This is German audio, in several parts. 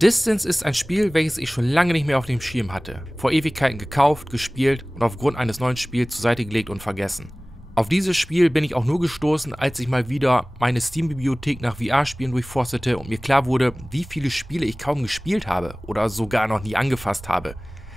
Distance ist ein Spiel, welches ich schon lange nicht mehr auf dem Schirm hatte. Vor Ewigkeiten gekauft, gespielt und aufgrund eines neuen Spiels zur Seite gelegt und vergessen. Auf dieses Spiel bin ich auch nur gestoßen, als ich mal wieder meine Steam-Bibliothek nach VR-Spielen durchforstete und mir klar wurde, wie viele Spiele ich kaum gespielt habe oder sogar noch nie angefasst habe.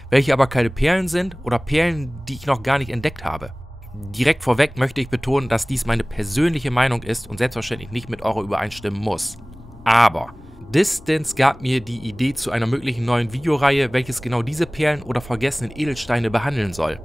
Welche aber keine Perlen sind oder Perlen, die ich noch gar nicht entdeckt habe. Direkt vorweg möchte ich betonen, dass dies meine persönliche Meinung ist und selbstverständlich nicht mit eurer übereinstimmen muss. Aber Distance gab mir die Idee zu einer möglichen neuen Videoreihe, welches genau diese Perlen oder vergessenen Edelsteine behandeln soll.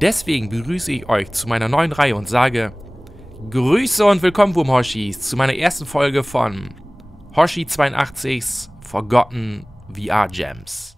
Deswegen begrüße ich euch zu meiner neuen Reihe und sage Grüße und willkommen, Wurmhoshis, zu meiner ersten Folge von Hoshi 82's Forgotten VR Gems.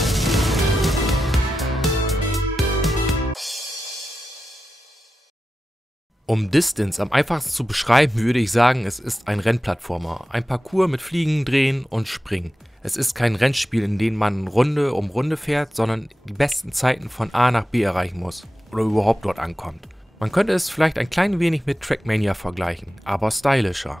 Um Distance am einfachsten zu beschreiben, würde ich sagen, es ist ein Rennplattformer. Ein Parcours mit Fliegen, Drehen und Springen. Es ist kein Rennspiel, in dem man Runde um Runde fährt, sondern die besten Zeiten von A nach B erreichen muss oder überhaupt dort ankommt. Man könnte es vielleicht ein klein wenig mit Trackmania vergleichen, aber stylischer.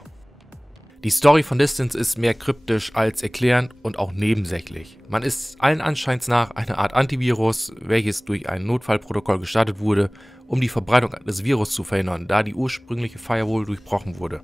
Die Story von Distance ist mehr kryptisch als erklärend und auch nebensächlich. Man ist allen Anscheins nach eine Art Antivirus, welches durch ein Notfallprotokoll gestartet wurde, um die Verbreitung des Virus zu verhindern, da die ursprüngliche Firewall durchbrochen wurde.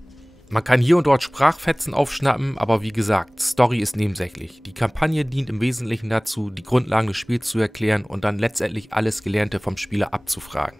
Man kann hier und dort Sprachfetzen aufschnappen, aber wie gesagt, Story ist nebensächlich. Die Kampagne dient im Wesentlichen dazu, die Grundlagen des Spiels zu erklären und dann letztendlich alles Gelernte vom Spieler abzufragen.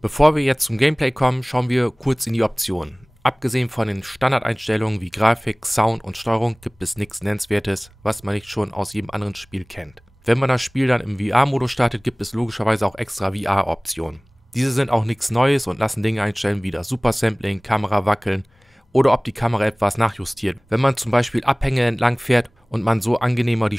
Bevor wir jetzt zum Gameplay kommen, schauen wir kurz in die Optionen. Abgesehen von den Standardeinstellungen wie Grafik, Sound und Steuerung gibt es nichts Nennenswertes, was man nicht schon aus jedem anderen Spiel kennt. Wenn man das Spiel dann im VR-Modus startet, gibt es logischerweise auch extra VR-Optionen. Diese sind auch nichts Neues und lassen Dinge einstellen wie das Super Sampling, Kamera wackeln, oder ob die Kamera etwas nachjustiert. Wenn man zum Beispiel Abhänge entlang fährt und man so angenehmer die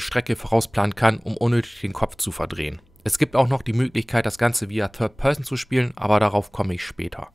Strecke vorausplanen kann, um unnötig den Kopf zu verdrehen. Es gibt auch noch die Möglichkeit, das Ganze via Third Person zu spielen, aber darauf komme ich später.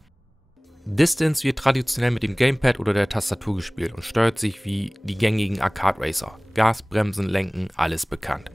Distance wird traditionell mit dem Gamepad oder der Tastatur gespielt und steuert sich wie die gängigen Arcade Racer. Gas, Bremsen, Lenken, alles bekannt.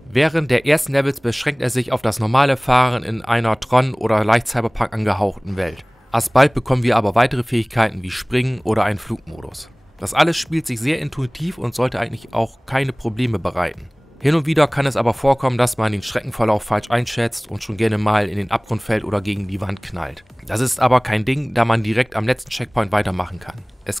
Während der ersten Levels beschränkt er sich auf das normale Fahren in einer Tron- oder leicht Cyberpunk angehauchten Welt. Alsbald bekommen wir aber weitere Fähigkeiten wie Springen oder einen Flugmodus. Das alles spielt sich sehr intuitiv und sollte eigentlich auch keine Probleme bereiten. Hin und wieder kann es aber vorkommen, dass man den Streckenverlauf falsch einschätzt und schon gerne mal in den Abgrund fällt oder gegen die Wand knallt. Das ist aber kein Ding, da man direkt am letzten Checkpoint weitermachen kann. Es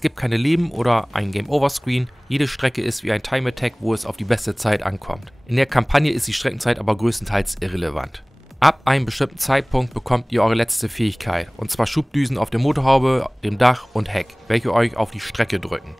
gibt keine Leben oder ein Game-Over-Screen, jede Strecke ist wie ein Time-Attack, wo es auf die beste Zeit ankommt. In der Kampagne ist die Streckenzeit aber größtenteils irrelevant. Ab einem bestimmten Zeitpunkt bekommt ihr eure letzte Fähigkeit, und zwar Schubdüsen auf der Motorhaube, dem Dach und Heck, welche euch auf die Strecke drücken.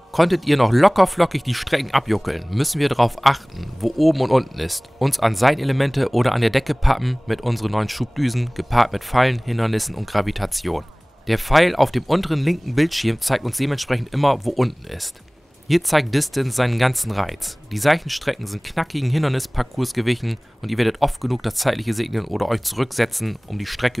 Konntet ihr noch locker flockig die Strecken abjuckeln, müssen wir darauf achten, wo oben und unten ist, uns an Seitenelemente oder an der Decke pappen mit unseren neuen Schubdüsen, gepaart mit Fallen, Hindernissen und Gravitation. Der Pfeil auf dem unteren linken Bildschirm zeigt uns dementsprechend immer, wo unten ist. Hier zeigt Distance seinen ganzen Reiz. Die Seichenstrecken sind knackigen Hindernisparcours gewichen und ihr werdet oft genug das Zeitliche segnen oder euch zurücksetzen, um die Strecke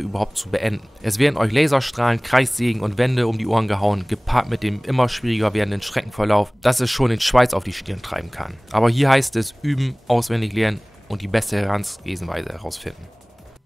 überhaupt zu beenden. Es werden euch Laserstrahlen, Kreissägen und Wände um die Ohren gehauen, gepaart mit dem immer schwieriger werdenden Streckenverlauf, dass es schon den Schweiß auf die Stirn treiben kann. Aber hier heißt es üben, auswendig lernen und die beste Herangehensweise herausfinden.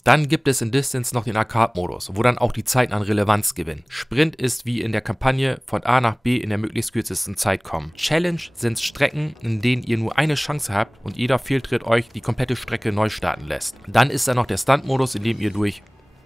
Dann gibt es in Distance noch den Arcade-Modus, wo dann auch die Zeiten an Relevanz gewinnen. Sprint ist wie in der Kampagne von A nach B in der möglichst kürzesten Zeit kommen. Challenge sind Strecken, in denen ihr nur eine Chance habt und jeder Fehltritt euch die komplette Strecke neu starten lässt. Dann ist da noch der Stunt-Modus, in dem ihr durch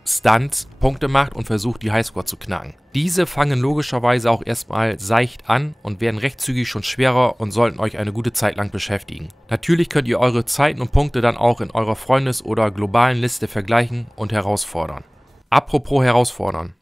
Stunts Punkte macht und versucht, die Highscore zu knacken. Diese fangen logischerweise auch erstmal seicht an und werden recht zügig schon schwerer und sollten euch eine gute Zeit lang beschäftigen. Natürlich könnt ihr eure Zeiten und Punkte dann auch in eurer Freundes- oder globalen Liste vergleichen und herausfordern. Apropos herausfordern.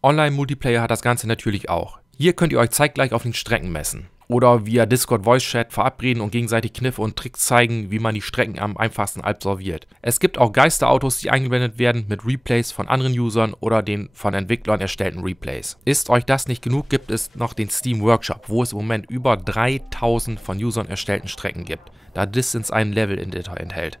Online-Multiplayer hat das Ganze natürlich auch. Hier könnt ihr euch zeitgleich auf den Strecken messen oder via Discord Voice Chat verabreden und gegenseitig Kniffe und Tricks zeigen, wie man die Strecken am einfachsten absolviert. Es gibt auch Geisterautos, die eingeblendet werden mit Replays von anderen Usern oder den von Entwicklern erstellten Replays. Ist euch das nicht genug, gibt es noch den Steam Workshop, wo es im Moment über 3000 von Usern erstellten Strecken gibt da Distance einen Level-Editor enthält.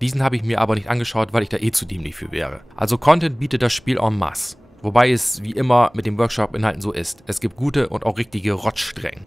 Diesen habe ich mir aber nicht angeschaut, weil ich da eh zu dämlich für wäre. Also Content bietet das Spiel en masse. Wobei es wie immer mit den Workshop-Inhalten so ist. Es gibt gute und auch richtige Rottstrecken.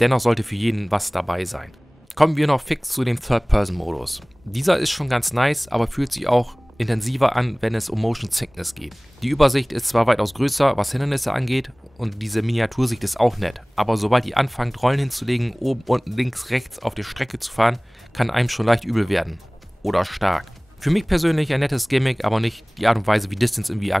Dennoch sollte für jeden was dabei sein. Kommen wir noch fix zu dem Third-Person-Modus. Dieser ist schon ganz nice, aber fühlt sich auch intensiver an, wenn es um Motion Sickness geht. Die Übersicht ist zwar weitaus größer, was Hindernisse angeht, und diese Miniatursicht ist auch nett, aber sobald ihr anfangt, Rollen hinzulegen, oben, unten, links, rechts auf der Strecke zu fahren, kann einem schon leicht übel werden. Oder stark. Für mich persönlich ein nettes Gimmick, aber nicht die Art und Weise, wie Distance im VR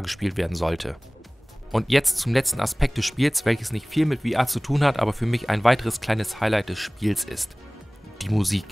gespielt werden sollte. Und jetzt zum letzten Aspekt des Spiels, welches nicht viel mit VR zu tun hat, aber für mich ein weiteres kleines Highlight des Spiels ist. Die Musik.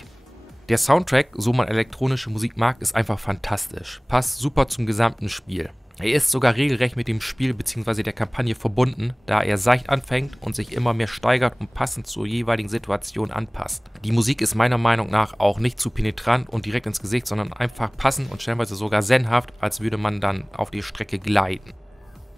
Der Soundtrack, so man elektronische Musik mag, ist einfach fantastisch. Passt super zum gesamten Spiel. Er ist sogar regelrecht mit dem Spiel bzw. der Kampagne verbunden, da er seicht anfängt und sich immer mehr steigert und passend zur jeweiligen Situation anpasst. Die Musik ist meiner Meinung nach auch nicht zu penetrant und direkt ins Gesicht, sondern einfach passend und stellenweise sogar zenhaft, als würde man dann auf die Strecke gleiten.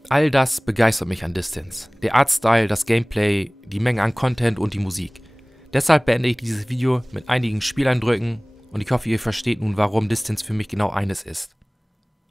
All das begeistert mich an Distance. Der Artstyle, das Gameplay, die Menge an Content und die Musik. Deshalb beende ich dieses Video mit einigen Spieleindrücken und ich hoffe, ihr versteht nun, warum Distance für mich genau eines ist.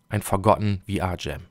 Ein Forgotten VR Jam.